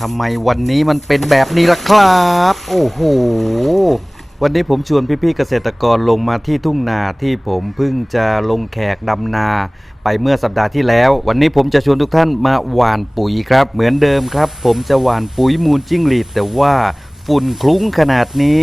ทำไมวันนี้มันเป็นแบบนี้ล่ะครับ โอ้โห วันนี้ผมชวนพี่ๆเกษตรกรลงมาที่ทุ่งนาที่ผมเพิ่งจะลงแขกดำนาไปเมื่อสัปดาห์ที่แล้ว วันนี้ผมจะชวนทุกท่านมาหว่านปุ๋ยครับ เหมือนเดิมครับ ผมจะหว่านปุ๋ยมูลจิ้งหรีดแต่ว่าฝุ่นคลุ้งขนาดนี้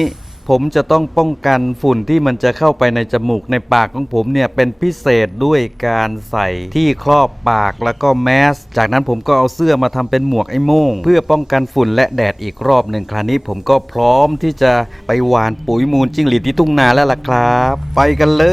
ผมจะต้องป้องกันฝุ่นที่มันจะเข้าไปในจมูกในปากของผมเนี่ยเป็นพิเศษด้วยการใส่ที่ครอบปากแล้วก็แมส จากนั้นผมก็เอาเสื้อมาทำเป็นหมวกไอ้โม่ง เพื่อป้องกันฝุ่นและแดดอีกรอบหนึ่งคราวนี้ผมก็พร้อมที่จะไปหวานปุ๋ยมูลจิ้งหรีดที่ทุ่งนาแล้วล่ะครับ ไปกันเล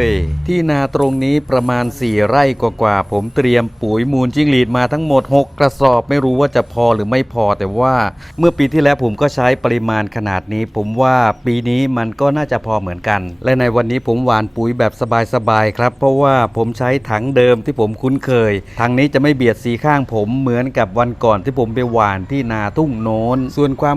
ย ที่นาตรงนี้ประมาณ 4 ไร่กว่าๆผมเตรียมปุ๋ยมูลจิ้งหรีดมาทั้งหมด 6 กระสอบ ไม่รู้ว่าจะพอหรือไม่พอแต่ว่า เมื่อปีที่แล้วผมก็ใช้ปริมาณขนาดนี้ ผมว่าปีนี้มันก็น่าจะพอเหมือนกัน และในวันนี้ผมหว่านปุ๋ยแบบสบายๆครับ เพราะว่าผมใช้ถังเดิมที่ผมคุ้นเคยถังนี้จะไม่เบียดสีข้างผมเหมือนกับวันก่อนที่ผมไปหว่านที่นาทุ่งโน้น ส่วนความ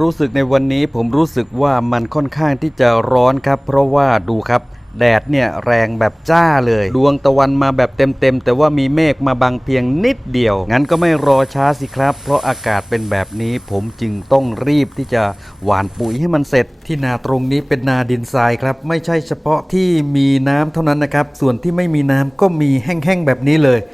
รู้สึกในวันนี้ผมรู้สึกว่ามันค่อนข้างที่จะร้อนครับ เพราะว่าดูครับ แดดเนี่ยแรงแบบจ้าเลย ดวงตะวันมาแบบเต็มๆ แต่ว่ามีเมฆมาบังเพียงนิดเดียว งั้นก็ไม่รอช้าสิครับ เพราะอากาศเป็นแบบนี้ผมจึงต้องรีบที่จะหว่านปุ๋ยให้มันเสร็จ ที่นาตรงนี้เป็นนาดินทรายครับ ไม่ใช่เฉพาะที่มีน้ำเท่านั้นนะครับ ส่วนที่ไม่มีน้ำก็มีแห้งๆแบบนี้เลย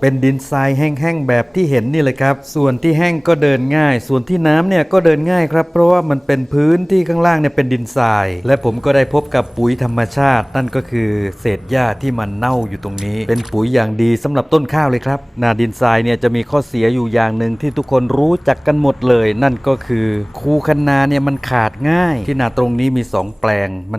เป็นดินทรายแห้งๆแบบที่เห็นนี่เลยครับ ส่วนที่แห้งก็เดินง่าย ส่วนที่น้ำเนี่ยก็เดินง่ายครับ เพราะว่ามันเป็นพื้นที่ข้างล่างเนี่ยเป็นดินทราย และผมก็ได้พบกับปุ๋ยธรรมชาติ นั่นก็คือเศษหญ้าที่มันเน่าอยู่ตรงนี้ เป็นปุ๋ยอย่างดีสำหรับต้นข้าวเลยครับนาดินทรายเนี่ยจะมีข้อเสียอยู่อย่างหนึ่งที่ทุกคนรู้จักกันหมดเลย นั่นก็คือคูคันนาเนี่ยมันขาดง่าย ที่นาตรงนี้มีสองแปลง มั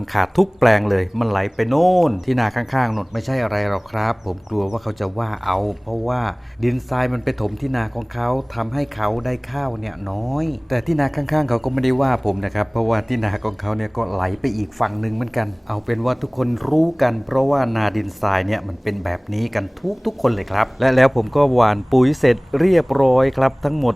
นขาดทุกแปลงเลย มันไหลไปโน่นที่นาข้างๆนนไม่ใช่อะไรหรอกครับ ผมกลัวว่าเขาจะว่าเอาเพราะว่าดินทรายมันไปถมที่นาของเขาทำให้เขาได้ข้าวเนี่ยน้อย แต่ที่นาข้างๆ เขาก็ไม่ได้ว่าผมนะครับ เพราะว่าที่นาของเขาเนี่ยก็ไหลไปอีกฝั่งหนึ่งเหมือนกัน เอาเป็นว่าทุกคนรู้กัน เพราะว่านาดินทรายเนี่ยมันเป็นแบบนี้กันทุกทุกๆคนเลยครับ และแล้วผมก็หว่านปุ๋ยเสร็จเรียบร้อยครับ ทั้งหมด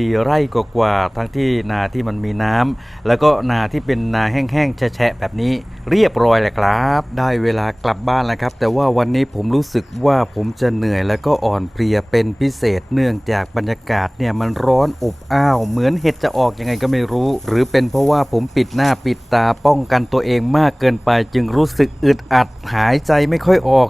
4 ไร่กว่าๆทั้งที่นาที่มันมีน้ำแล้วก็นาที่เป็นนาแห้งๆแฉะแบบนี้เรียบร้อยแหละครับ ได้เวลากลับบ้านแล้วครับ แต่ว่าวันนี้ผมรู้สึกว่าผมจะเหนื่อยแล้วก็อ่อนอนเพลียเป็นพิเศษเนื่องจากบรรยากาศเนี่ยมันร้อนอบอ้าว เหมือนเห็ดจะออกยังไงก็ไม่รู้ หรือเป็นเพราะว่าผมปิดหน้าปิดตาป้องกันตัวเองมากเกินไป จึงรู้สึกอึดอัดหายใจไม่ค่อยออก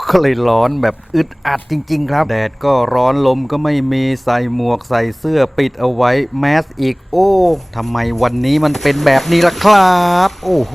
ก็เลยร้อนแบบอึดอัดจริง ๆ ครับแดดก็ร้อนลมก็ไม่มีใส่หมวกใส่เสื้อปิดเอาไว้แมสอีกโอ้ทำไมวันนี้มันเป็นแบบนี้ล่ะครับ โอ้โห